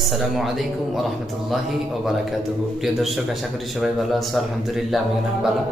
আসসালামু আলাইকুম ওরহমতুল্লাহি ওবরাকাতুহু প্রিয় দর্শক, আশা করি সবাই ভালো আছো। আলহামদুলিল্লাহ আমি অনেক ভালো।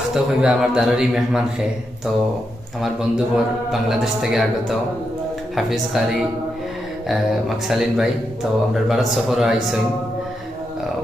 আখতা হইবে আমার দারুরি মেহমান খে। তো আমার বন্ধুবর বাংলাদেশ থেকে আগত হাফিজ কারি মাকসালিন ভাই। তো আমরা ভারত সফর আইসইন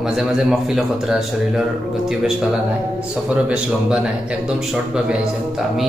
মাঝে মাঝে মহফিল খতরা শরীরের গতিও বেশ ভালো নাই। সফরও বেশ লম্বা নাই, একদম শর্টভাবে আইসেন। তো আমি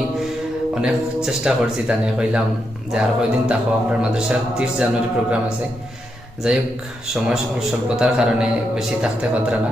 অনেক চেষ্টা করছি তানে কইলাম যে আর কয়দিন তাকো আপনার মাদ্রাসার তিরিশ জানুয়ারি প্রোগ্রাম আছে। যাই হোক, সময় স্বল্পতার কারণে বেশি থাকতে পারতাম না।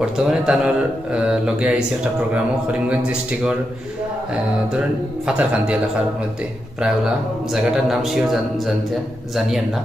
বর্তমানে তানোর লগে আইসি একটা প্রোগ্রামও করিমগঞ্জ ডিস্ট্রিক্টর ধরেন ফাতারকান্দি এলাকার মধ্যে। প্রায় ওলা জায়গাটার নাম শিওর জানতে, জানিয়েন না।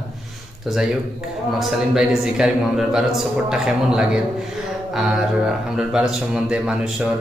তো যাই হোক, মকসালিন বাইরে জিকারি আমরা ভারত সফরটা কেমন লাগে? আর আমরা ভারত সম্বন্ধে মানুষের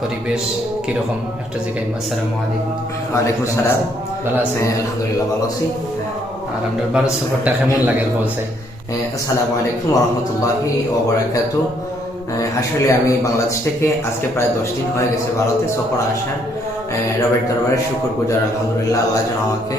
পরিবেশ কীরকম? একটা জিকাই আসসালামু আলাইকুম। ওয়ালাইকুম সালাম। ভালো আছে হ্যাঁ, আলহামদুলিল্লাহ ভালো আছি। আর আমরা ভারত সফরটা কেমন লাগে বলছে হ্যাঁ, আসসালামু আলাইকুম রহমতুল্লাহি ওবরাকাত আসলে আমি বাংলাদেশ থেকে আজকে প্রায় দশ দিন হয়ে গেছে ভারতে সফর আসার। আহ, রবের দরবারে শুকর গুজার আলহামদুলিল্লাহ আল্লাহ যেন আমাকে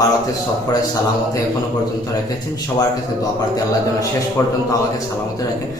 ভারতের সফরে সালামতে এখনও পর্যন্ত রেখেছেন। সবার কাছে দোয়া প্রার্থী আল্লাহ যেন শেষ পর্যন্ত আমাকে সালামতে রাখেন।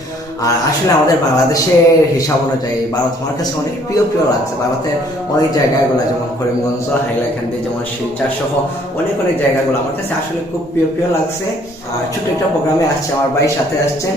আর আসলে আমাদের বাংলাদেশের হিসাব অনুযায়ী ভারত আমার কাছে অনেক প্রিয় প্রিয় লাগছে ভারতের অনেক জায়গাগুলো, যেমন করিমগঞ্জ, হাইলাকান্দি, যেমন শিলচর সহ অনেক অনেক জায়গাগুলো আমার কাছে আসলে খুব প্রিয় প্রিয় লাগছে। আর ছোট একটা প্রোগ্রামে আসছে, আমার ভাই সাথে আসছেন।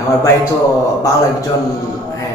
আমার ভাই তো ভালো একজন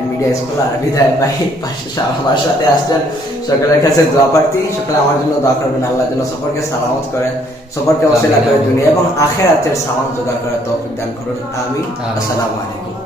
মিডিয়া স্কলার বিধায়ক ভাই পাশে আমার সাথে আসছেন। সকালের কাছে দোয়া প্রার্থী। সকালে আমার জন্য দোয়া করবেন আল্লাহ জন্য সফরকে সালামত করেন। সফরকে অসিলা করে দুনিয়া এবং আখেরাতের সামান জোগাড় করার তৌফিক দান করুন। আমি। আসসালামু আলাইকুম।